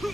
Ooh!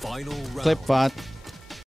Final round. Clip bot.